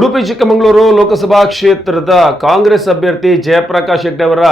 ಉಡುಪಿ, ಚಿಕ್ಕಮಗಳೂರು ಲೋಕಸಭಾ ಕ್ಷೇತ್ರದ ಕಾಂಗ್ರೆಸ್ ಅಭ್ಯರ್ಥಿ ಜಯಪ್ರಕಾಶ್ ಹೆಗ್ಡೆ ಅವರ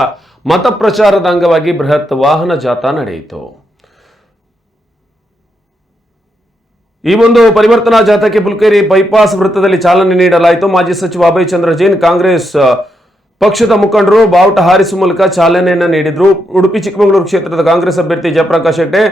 ಮತ ಪ್ರಚಾರದ ಅಂಗವಾಗಿ ಬೃಹತ್ ವಾಹನ ಜಾಥಾ ನಡೆಯಿತು. ಈ ಒಂದು ಪರಿವರ್ತನಾ ಜಾಥಾಕ್ಕೆ ಪುಲ್ಕೇರಿ ಬೈಪಾಸ್ ವೃತ್ತದಲ್ಲಿ ಚಾಲನೆ ನೀಡಲಾಯಿತು. ಮಾಜಿ ಸಚಿವ ಅಭಯ್ ಚಂದ್ರ ಜೈನ್, ಕಾಂಗ್ರೆಸ್ ಪಕ್ಷದ ಮುಖಂಡರು ಬಾವುಟ ಹಾರಿಸುವ ಮೂಲಕ ಚಾಲನೆಯನ್ನು ನೀಡಿದ್ರು. ಉಡುಪಿ, ಚಿಕ್ಕಮಗಳೂರು ಕ್ಷೇತ್ರದ ಕಾಂಗ್ರೆಸ್ ಅಭ್ಯರ್ಥಿ ಜಯಪ್ರಕಾಶ್ ಹೆಗ್ಡೆ,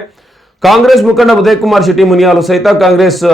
ಕಾಂಗ್ರೆಸ್ ಮುಖಂಡ ಉದಯ್ ಕುಮಾರ್ ಶೆಟ್ಟಿ, ಮುನಿಯಾಲು ಸಹಿತ ಕಾಂಗ್ರೆಸ್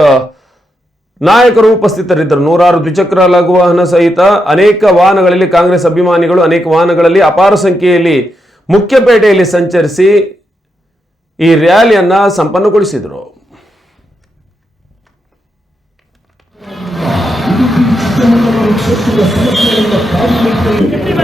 ನಾಯಕರು ಉಪಸ್ಥಿತರಿದ್ದರು. ನೂರಾರು ದ್ವಿಚಕ್ರ ಲಘು ವಾಹನ ಸಹಿತ ಅನೇಕ ವಾಹನಗಳಲ್ಲಿ ಕಾಂಗ್ರೆಸ್ ಅಭಿಮಾನಿಗಳು ಅನೇಕ ವಾಹನಗಳಲ್ಲಿ ಅಪಾರ ಸಂಖ್ಯೆಯಲ್ಲಿ ಮುಖ್ಯಪೇಟೆಯಲ್ಲಿ ಸಂಚರಿಸಿ ಈ ರ್ಯಾಲಿಯನ್ನ ಸಂಪನ್ನಗೊಳಿಸಿದರು.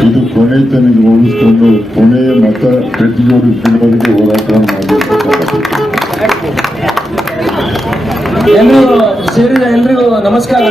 ಇದು ಕೊನೆ ಕೊನೆಯ ಮತ ಪ್ರತಿಯೊಂದು ಹೋರಾಟ ಮಾಡಬೇಕು ಎಲ್ಲರೂ ಸೇರಿದ ಎಲ್ರಿಗೂ ನಮಸ್ಕಾರ.